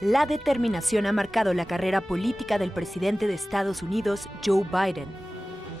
La determinación ha marcado la carrera política del presidente de Estados Unidos, Joe Biden.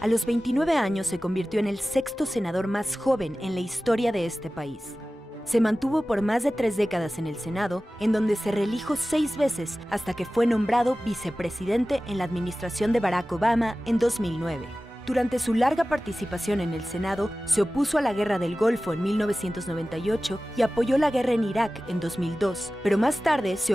A los 29 años se convirtió en el sexto senador más joven en la historia de este país. Se mantuvo por más de tres décadas en el Senado, en donde se reelijo seis veces hasta que fue nombrado vicepresidente en la administración de Barack Obama en 2009. Durante su larga participación en el Senado, se opuso a la Guerra del Golfo en 1998 y apoyó la guerra en Irak en 2002, pero más tarde se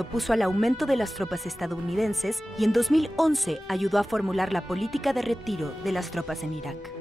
opuso al aumento de las tropas estadounidenses y en 2011 ayudó a formular la política de retiro de las tropas en Irak.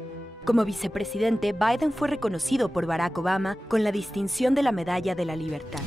Como vicepresidente, Biden fue reconocido por Barack Obama con la distinción de la Medalla de la Libertad.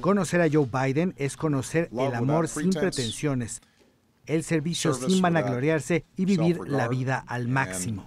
Conocer a Joe Biden es conocer el amor sin pretensiones el servicio sin vanagloriarse y vivir la vida al máximo.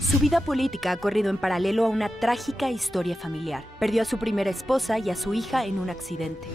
Su vida política ha corrido en paralelo a una trágica historia familiar. Perdió a su primera esposa y a su hija en un accidente.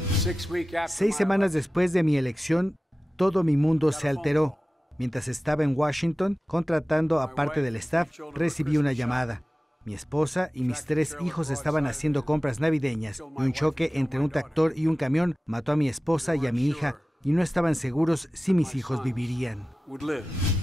Seis semanas después de mi elección, todo mi mundo se alteró. Mientras estaba en Washington, contratando a parte del staff, recibí una llamada. Mi esposa y mis tres hijos estaban haciendo compras navideñas y un choque entre un tractor y un camión mató a mi esposa y a mi hija y no estaban seguros si mis hijos vivirían.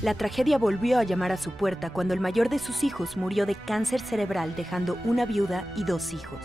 La tragedia volvió a llamar a su puerta cuando el mayor de sus hijos murió de cáncer cerebral dejando una viuda y dos hijos.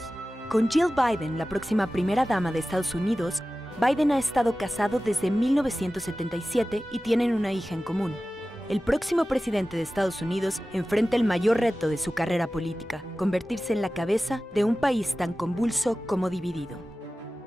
Con Jill Biden, la próxima primera dama de Estados Unidos, Biden ha estado casado desde 1977 y tienen una hija en común. El próximo presidente de Estados Unidos enfrenta el mayor reto de su carrera política, convertirse en la cabeza de un país tan convulso como dividido.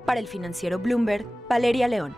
Para el financiero Bloomberg, Valeria León.